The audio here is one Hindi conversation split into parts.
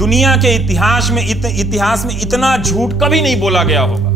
दुनिया के इतिहास में इत, इतिहास में इतना झूठ कभी नहीं बोला गया होगा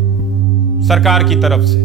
सरकार की तरफ़ से।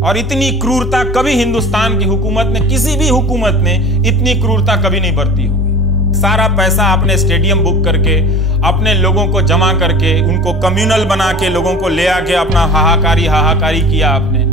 और इतनी क्रूरता कभी हिंदुस्तान की हुकूमत ने किसी भी हुकूमत ने इतनी क्रूरता कभी नहीं बरती होगी। सारा पैसा आपने स्टेडियम बुक करके अपने लोगों को जमा करके उनको कम्युनल बना के लोगों को ले आके अपना हाहाकारी हाहाकारी किया आपने।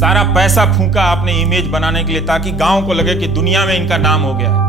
सारा पैसा फूका आपने इमेज बनाने के लिए ताकि गाँव को लगे कि दुनिया में इनका नाम हो गया है।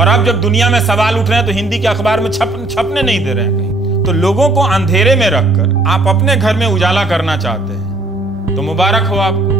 और अब जब दुनिया में सवाल उठ रहे हैं तो हिंदी के अखबार में छप, छपने नहीं दे रहे हैं कहीं। तो लोगों को अंधेरे में रखकर आप अपने घर में उजाला करना चाहते हैं। तो मुबारक हो आपको।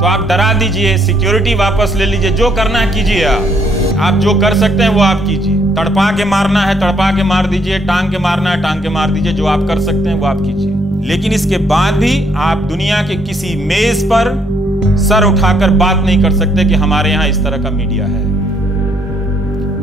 तो आप डरा दीजिए, सिक्योरिटी वापस ले लीजिए, जो करना है कीजिए आप। आप जो कर सकते हैं, वो आप कीजिए। तड़पा के मारना है, तड़पा के मार दीजिए, टांग के मारना है, टांग के मार दीजिए, जो आप कर सकते हैं, वो आप कीजिए। लेकिन इसके बाद भी आप दुनिया के किसी मेज पर सर उठाकर बात नहीं कर सकते कि हमारे यहाँ इस तरह का मीडिया है।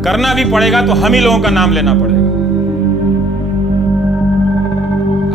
करना भी पड़ेगा तो हम ही लोगों का नाम लेना पड़ेगा।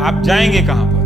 आप जाएँगे कहाँ पर?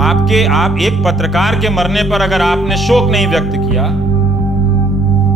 आपके, आप एक पत्रकार के मरने पर अगर आपने शोक नहीं व्यक्त किया,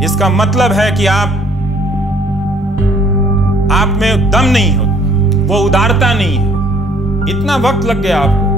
इसका मतलब है कि आप आप में दम नहीं हो, वो उदारता नहीं है। इतना वक्त लग गया आपको।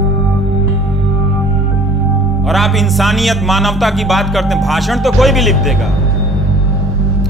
और आप इंसानियत, मानवता की बात करते हैं, भाषण तो कोई भी लिख देगा।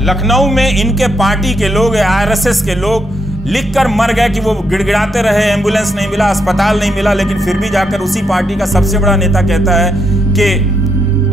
लखनऊ में इनके पार्टी के लोग, आरएसएस के लोग लिखकर मर गए कि वो गिड़गिड़ाते रहे, एंबुलेंस नहीं मिला, अस्पताल नहीं मिला, लेकिन फिर भी जाकर उसी पार्टी का सबसे बड़ा नेता कहता है कि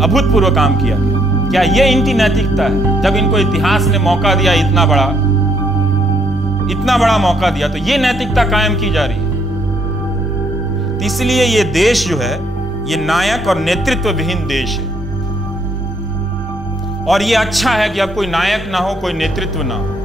अभूतपूर्व काम किया गया। क्या ये इनकी नैतिकता है? जब इनको इतिहास ने मौका दिया इतना बड़ा इतना बड़ा मौका दिया तो ये नैतिकता कायम की जा रही है। तो इसलिए ये देश जो है, ये नायक और नेतृत्व विहीन देश है। और ये अच्छा है कि अब कोई नायक ना हो, कोई नेतृत्व ना हो।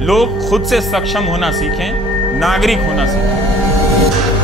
लोग खुद से सक्षम होना सीखें, नागरिक होना सीखें।